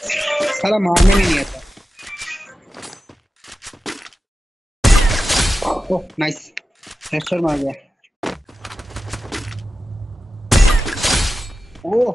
साला मारने में नहीं आता। ओह नाइस हेडशॉट मार गया। ओह